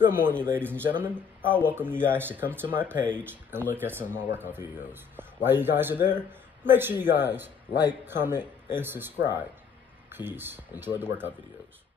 Good morning, ladies and gentlemen. I welcome you guys to come to my page and look at some of my workout videos. While you guys are there, make sure you guys like, comment, and subscribe. Peace. Enjoy the workout videos.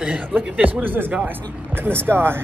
The? Look at this. What is this, guys? In the sky.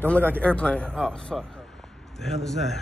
Don't look like an airplane. Oh, fuck. The hell is that?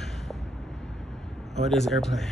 Oh, it is an airplane.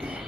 Yeah.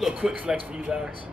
Little quick flex for you guys.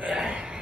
Yeah.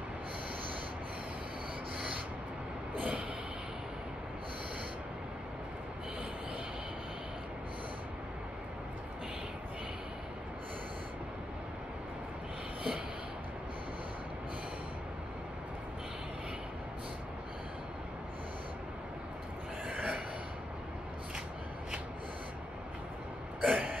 Okay.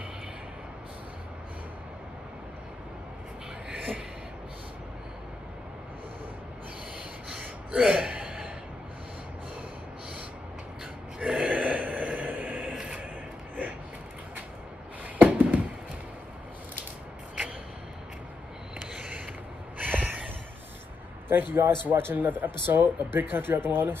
Thank you guys for watching another episode of Big Country Health and Wellness.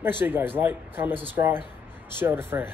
Make sure you guys like, comment, subscribe, share with a friend.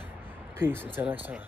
Peace. Until next time.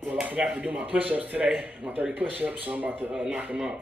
Well, I forgot to do my push-ups today, my 30 push-ups, so I'm about to uh, knock them out.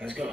Let's go.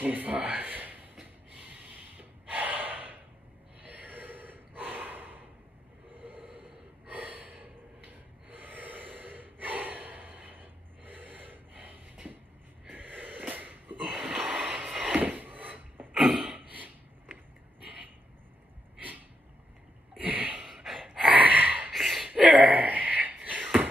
25.